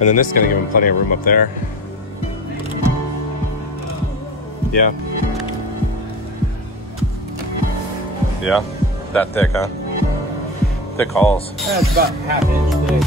And then this is gonna give him plenty of room up there. Yeah. Yeah, that thick, huh? Thick halls. That's about half inch thick.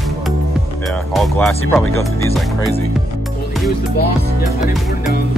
Yeah, all glass. You probably go through these like crazy. Well, he was the boss yesterday morning. Now I'm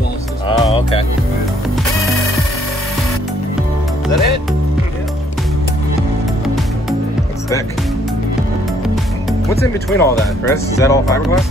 What's in between all that, Chris? Is that all fiberglass?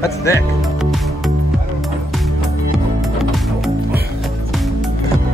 That's thick.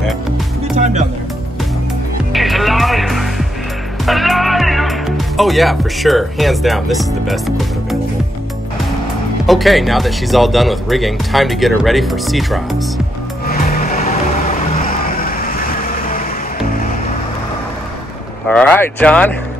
Yeah. Good time down there. Oh yeah, for sure. Hands down, this is the best equipment available. Okay, now that she's all done with rigging, time to get her ready for sea trials. All right, John.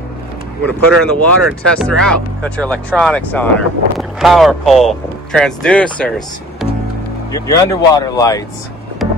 I'm gonna put her in the water and test her out. Got your electronics on her, your power pole, transducers, your, your underwater lights,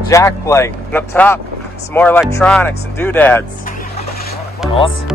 jack plate, and up top, some more electronics and doodads. Awesome.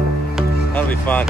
That'll be fun.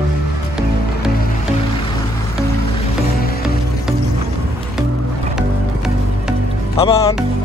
Come on.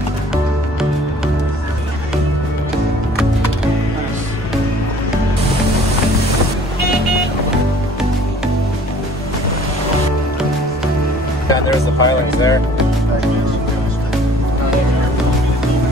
Pilings there.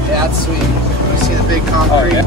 Yeah, that's sweet. You see the big concrete? Oh, yeah.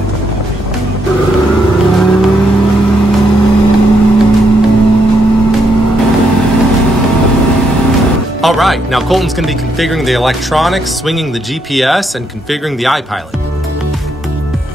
All right, now Colton's gonna be configuring the electronics, swinging the GPS, and configuring the iPilot.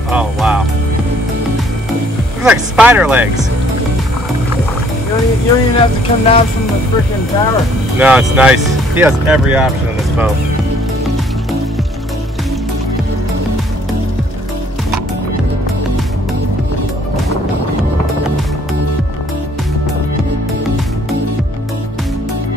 Oh, wow. Looks like spider legs. You don't, even, you don't even have to come down from the freaking tower. No, it's nice. He has every option in this boat.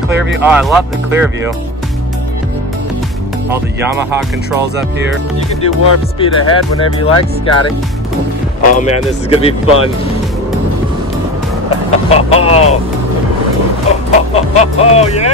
Clear view. Oh, I love the clear view. All the Yamaha controls up here. You can do warp speed ahead whenever you like, Scotty. Oh man, this is gonna be fun. Oh, oh, oh, oh, oh yeah!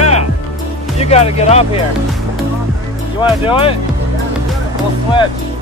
You gotta get up here. You wanna do it? We'll switch.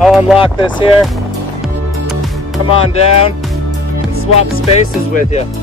I'll unlock this here. Come on down and swap spaces with you.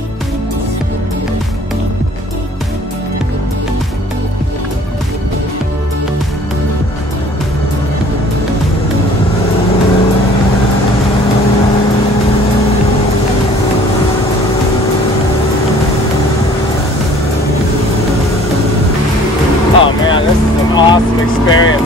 Oh man, this is an awesome experience.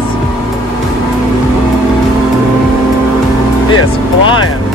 He is flying.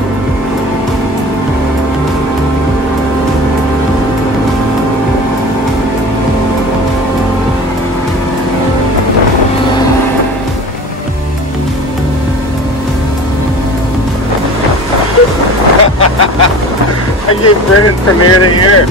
I get grinning from ear to ear.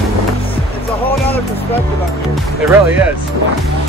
It's a whole other perspective up here. It really is.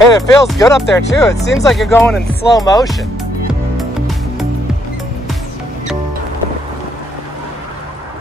And it feels good up there too. It seems like you're going in slow motion.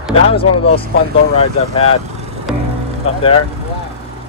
That was one of those fun boat rides I've had up there.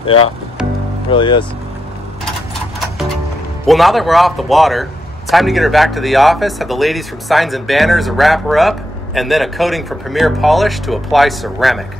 Yeah, it really is. Well, now that we're off the water, time to get her back to the office, have the ladies from Signs and Banners wrap her up, and then a coating from Premier Polish to apply ceramic.